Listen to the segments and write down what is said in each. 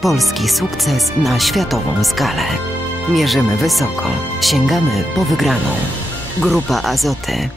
Polski sukces na światową skalę. Mierzymy wysoko, sięgamy po wygraną. Grupa Azoty.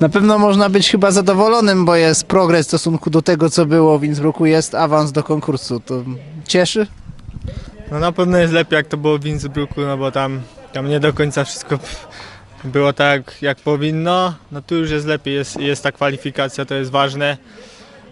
Na pewno można być chyba zadowolonym, bo jest progres w stosunku do tego, co było w Innsbrucku, jest awans do konkursu. To cieszy? No na pewno jest lepiej jak to było w Innsbrucku, no bo tam, tam nie do końca wszystko było tak jak powinno. No tu już jest lepiej, jest, jest ta kwalifikacja, to jest ważne.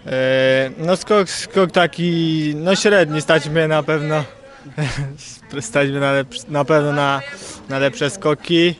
E, No skok, skok taki no średni, stać mnie na pewno stać mnie na, lepsz, na pewno na, na lepsze skoki.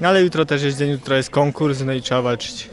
No ale jutro też jest dzień, jutro jest konkurs, no i trzeba walczyć.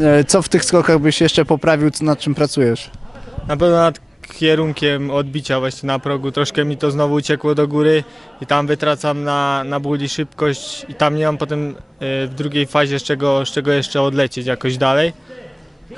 E, Co w tych skokach byś jeszcze poprawił, co- nad czym pracujesz? Na pewno nad kierunkiem odbicia właśnie na progu troszkę mi to znowu uciekło do góry i tam wytracam na, na buli szybkość i tam nie mam potem y, w drugiej fazie z czego, z czego jeszcze odlecieć jakoś dalej.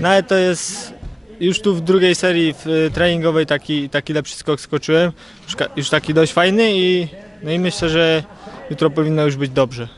No ale to jest już tu w drugiej serii w, y, treningowej taki, taki lepszy skok skoczyłem, już, ka- już taki dość fajny i, no i myślę, że jutro powinno już być dobrze.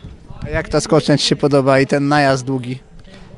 A jak ta skocznia Ci się podoba i ten najazd długi?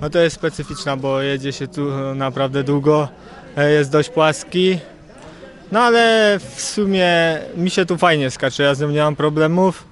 No to jest specyficzna, bo jedzie się tu naprawdę długo, e, jest dość płaski. No ale w sumie mi się tu fajnie skacze, ja z nią nie mam problemów.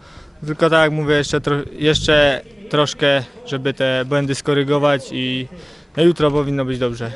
Tylko tak jak mówię, jeszcze, tro, jeszcze troszkę, żeby te błędy skorygować i no jutro powinno być dobrze.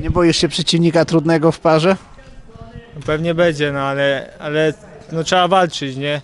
Nie boisz się przeciwnika trudnego w parze? Pewnie będzie, no ale, ale no, trzeba walczyć, nie?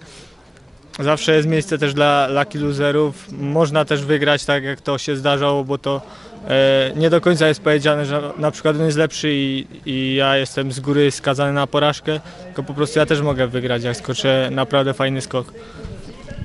Zawsze jest miejsce też dla lucky loserów. Można też wygrać tak, jak to się zdarzało, bo to e, nie do końca jest powiedziane, że na przykład on jest lepszy i, i ja jestem z góry skazany na porażkę, tylko po prostu ja też mogę wygrać, jak skoczę naprawdę fajny skok.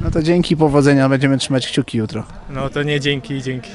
No to dzięki, powodzenia, będziemy trzymać kciuki jutro. No to nie dzięki, dzięki.